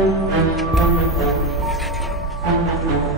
Thank you.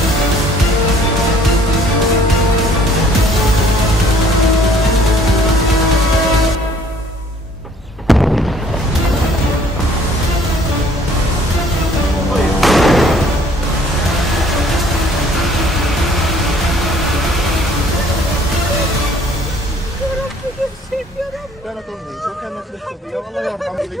مني شو كانت للصبية والله يرحم والديك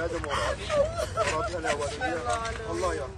هذا مراد مرادها الأولية الله يرحم